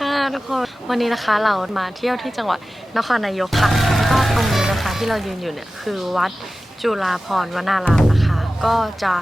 วัสดีค่ะทุกคนวันนี้นะคะเรามาเที่ยวที่จังหวัดนครนายกค่ะแล้วก็ตรงนี้นะคะที่เรายืนอยู่เนี่ยคือวัดจุฬาภรณ์วนารามนะคะ ก็จะ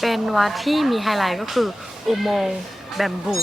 เป็นวัดที่มีไฮไลท์ก็คืออุโมงค์แบมบู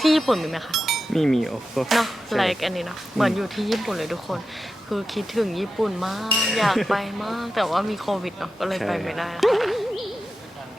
ที่ญี่ปุ่นมีไหมคะมีมีโอ้ก็เนาะไลค์อันนี้เนาะเหมือนอยู่ที่ญี่ปุ่นเลยทุกคน คือคิดถึงญี่ปุ่นมาก อยากไปมาก แต่ว่ามีโควิดเนาะก็เลยไปไม่ได้นะคะ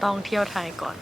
ต้องเที่ยวไทยก่อน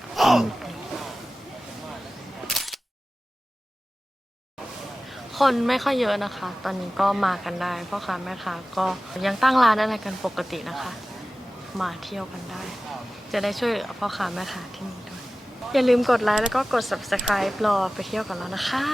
คนไม่ค่อยเยอะนะคะ ตอนนี้ก็มากันได้พ่อค้าแม่ค้าก็ยังตั้งร้านอะไรกันปกตินะคะ มาเที่ยวกันได้ จะได้ช่วยเหลือพ่อค้าแม่ค้าที่นี่ด้วย อย่าลืมกดไลค์แล้วก็กด subscribe รอไปเที่ยวกันแล้วนะคะ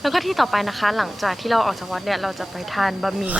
แล้วก็ที่ต่อไปนะคะ หลังจากที่เราออกจากวัดเนี่ยเราจะไปทานบะหมี่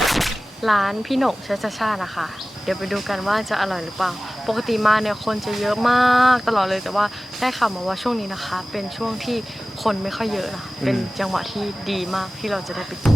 ร้านพี่หนกชาชาชานะคะ เดี๋ยวไปดูกันว่าจะอร่อยหรือเปล่า ปกติมาเนี่ยคนจะเยอะมากตลอดเลยแต่ว่าได้ข่าวมาว่าช่วงนี้นะคะ เป็นช่วงที่คนไม่ค่อยเยอะนะเป็นจังหวะที่ดีมากที่เราจะได้ไปกิน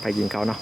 ไปยิงเขาเนาะ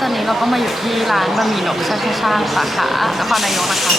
ตอนนี้เราก็มาอยู่ที่ร้านบะหมี่หนกชาชาชาสาขานครนายกนะคะ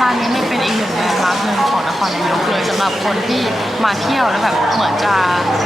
ร้านนี้เนี่ยเป็นอีกหนึ่งแลนด์มาร์คหนึ่งของนครนายกเลยสำหรับคนที่มาเที่ยวแล้วแบบเหมือนจะ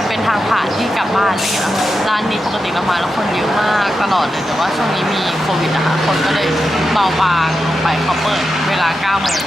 เป็นทางผ่านที่กลับบ้านอะไรอย่างเงี้ยนะร้านนี้ปกติเรามาแล้วคนเยอะมากตลอดเลยแต่ว่าช่วงนี้มีโควิดนะคะคนก็เลยเบาบางลงไปเขาเปิดเวลา9โมง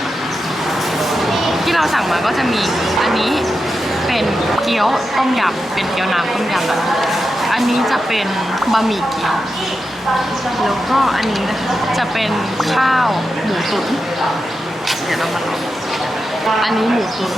ที่เราสั่งมาก็จะมีอันนี้เป็นเกี๊ยวต้มยำเป็นเกี๊ยวน้ำต้มยำแบบ อันนี้จะเป็นบะหมี่เกี๊ยว แล้วก็อันนี้นะคะจะเป็นข้าวหมูตุ๋นเดี๋ยวเรามาลองอันนี้หมูตุ๋น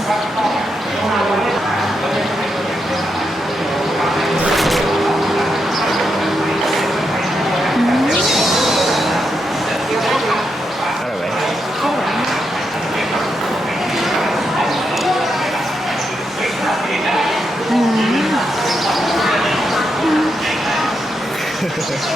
อร่อยไหม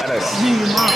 อร่อยเหรอ ดีมาก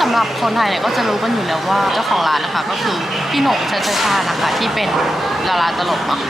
สำหรับ คนไทยเนี่ยก็จะรู้กันอยู่แล้วว่าเจ้าของร้านนะคะก็คือพี่หนงชาชาชานะคะ ที่เป็นดาราตลกเนาะ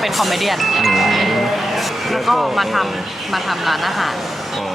เป็นคอมเมเดี้แล้วก็มาทำมาทำร้านอาหาร อ๋อ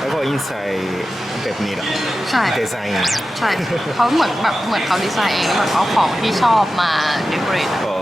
แล้วก็อินไซด์แบบนี้เหรอใช่ ดีไซน์ใช่เขาเหมือนแบบเหมือนเขาดีไซน์เองแล้วแบบเอาของที่ชอบมาเดคอเรท อ๋อ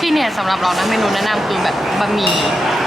ที่เนี่ยสำหรับเรานะเมนูแนะนำคือแบบบะหมี่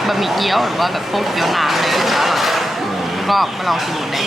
บะหมี่เกี๊ยวหรือว่าแบบพวกเกี๊ยวน้ำอะไรอย่างเงี้ยอร่อยอืมก็มาลองชิมดูได้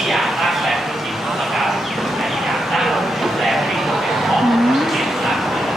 อืม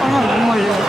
อร่อยไปหมดเลย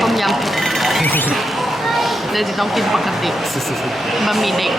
ต้มยำเดี๋ยวจะต้องกินปกติบะหมี่เด็ก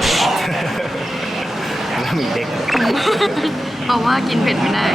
แล้วมีเด็กเพราะว่ากินเผ็ดไม่ได้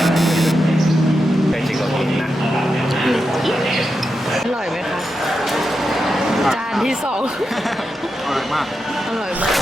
แต่จริงก็กินนะ อร่อยไหมคะจานที่สอง อร่อยมาก อร่อยมาก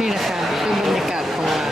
นี่นะคะคือบรรยากาศของร้าน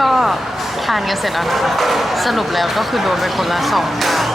ก็ทานกันเสร็จแล้วนะคะ สรุปแล้วก็คือโดนไปคนละสองจาน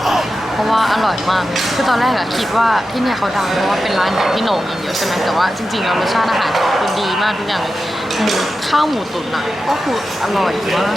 เพราะว่าอร่อยมาก คือตอนแรกอะคิดว่าที่เนี่ยเขาดังเพราะว่าเป็นร้านของพี่โหน่งอย่างเดียวใช่ไหมแต่ว่าจริงๆแล้วรสชาติอาหารเขาคือดีมากทุกอย่างเลยหมูข้าวหมูตุ๋นอะก็คืออร่อยมาก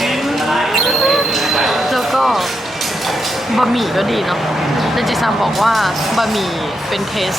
แล้วก็ บะหมี่ก็ดีเนาะแต่จิซังบอกว่าบะหมี่เป็นเทส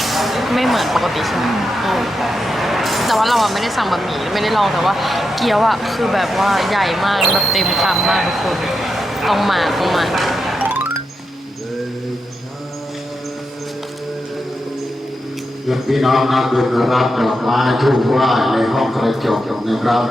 ไม่เหมือนปกติใช่ไหมเออแต่ว่าเราอะไม่ได้สั่งบะหมี่ไม่ได้ลองแต่ว่า เกี๊ยวอะคือแบบว่าใหญ่มากแบบเต็มคำมากทุกคนต้องมาต้องมา พี่น้องนักบุญรับดอกไม้ทูบไหว้ในห้องกระจกนะครับ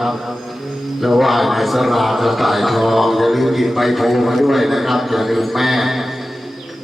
แล้วไหว้ในสลากระต่ายทอง อย่าลืมหยิบใบโพมาด้วยนะครับ อย่าลืมแม่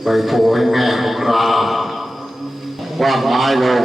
ใบโพให้แม่ของเรา ว่าไม้ลง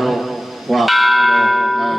ว่างไม้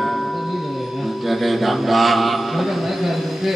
จะได้ดังดัง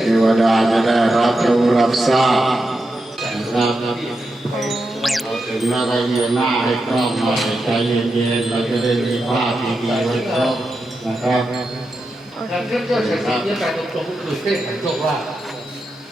เทวดาจะได้รับรู้รับทราบนะครับถึงเราได้เยืนหน้าให้กล้องหน่อยใจเย็นๆเราจะได้มีภาพดีๆไว้ครบนะครับ การเคลื่อนย้ายสายสิ่งที่การตรงๆก็คือเส้นแห่งโชคลาภ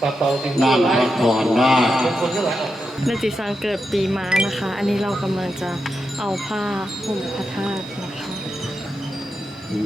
ปัดเป่าสิ่งชั่วร้ายพักผ่อนได้มงคลทั้งหลายออก เนจิซังเกิดปีม้านะคะ อันนี้เรากำลังจะเอาผ้าห่มพระธาตุนะคะ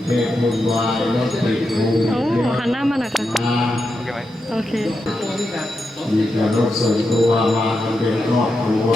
เทพวุ่นวายรถติดโควิดโอ้หันหน้ามาหน่อยค่ะมาโอเคไหมโอเค มีแต่รถส่วนตัวมากันเป็นครอบครัว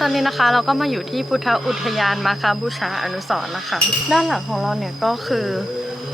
ตอนนี้นะคะเราก็มาอยู่ที่พุทธอุทยานมาคาบูชาอนุสรณ์นะคะ ด้านหลังของเราเนี่ยก็คือ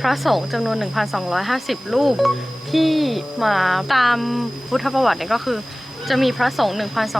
พระสงฆ์จำนวน 1,250 รูป ที่มาตามพุทธประวัติเนี่ยก็คือ จะมีพระสงฆ์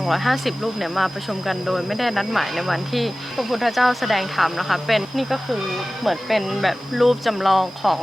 1,250 รูปเนี่ยมาประชุมกันโดยไม่ได้นัดหมายในวันที่พระพุทธเจ้าแสดงธรรมนะคะ เป็นนี่ก็คือเหมือนเป็นแบบรูปจำลองของ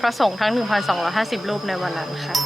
พระสงฆ์ทั้ง 1,250 รูปในวันนั้นค่ะ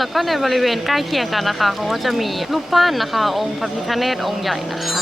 แล้วก็ในบริเวณใกล้เคียงกันนะคะเขาก็จะมีรูปปั้นนะคะ องค์พระพิฆเนศองค์ใหญ่นะคะ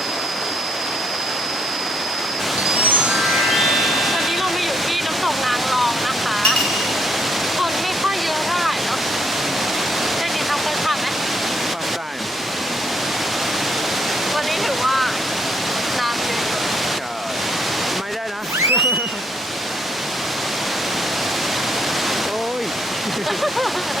Ha ha ha!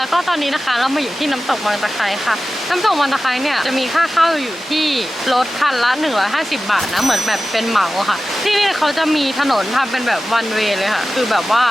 แล้วก็ตอนนี้นะคะเรามาอยู่ที่น้ำตกบางตะไคร้ค่ะ น้ำตกบางตะไคร้เนี่ยจะมีค่าเข้าอยู่ที่รถคันละ 150 บาทนะเหมือนแบบเป็นเหมาค่ะ ที่นี่เขาจะมีถนนทำเป็นแบบวันเวเลยค่ะ คือแบบว่า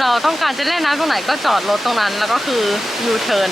เราต้องการจะเล่นน้ำตรงไหนก็จอดรถตรงนั้น แล้วก็คือยูเทิร์น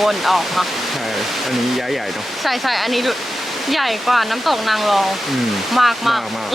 วนออกเนาะใช่อันนี้ย้ายใหญ่เนาะใช่ใช่อันนี้ดูใหญ่กว่าน้ำตกนางรองอืมมากมากมาก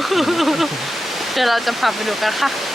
เดี๋ยวเราจะพาไปดูกันค่ะค่ะ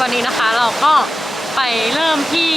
วันนี้นะคะ เราก็ไปเริ่มที่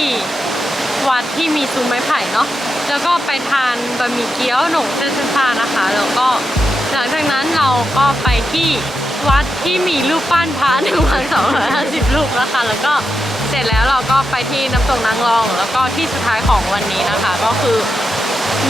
วัดที่มีซุ้มไม้ไผ่เนาะแล้วก็ไปทานบะหมี่เกี๊ยวหนงเส้นชานะคะ แล้วก็หลังจากนั้นเราก็ไปที่วัดที่มีรูปปั้นพระ1,250รูปนะคะ แล้วก็เสร็จแล้วเราก็ไปที่น้ำตกนางรอง แล้วก็ที่สุดท้ายของวันนี้นะคะ ก็คือ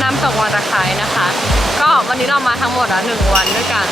น้ำตกวันตะไคร้นะคะ ก็วันนี้เรามาทั้งหมดอะหนึ่งวันด้วยกัน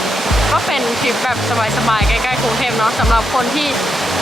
ก็เป็นทริปแบบสบายๆใกล้ๆกรุงเทพเนาะสำหรับคนที่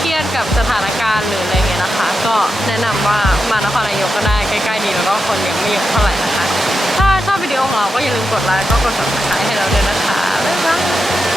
รียดกับสถานการณ์หรืออะไรเงี้ยนะคะ ก็แนะนำว่ามานครนายกก็ได้ใกล้ๆดีแล้วก็คนยังไม่เยอะเท่าไหร่นะคะ ถ้าชอบวิดีโอของเราก็อย่าลืมกดไลค์ก็กด subscribe ให้เราด้วยนะคะบ๊ายบาย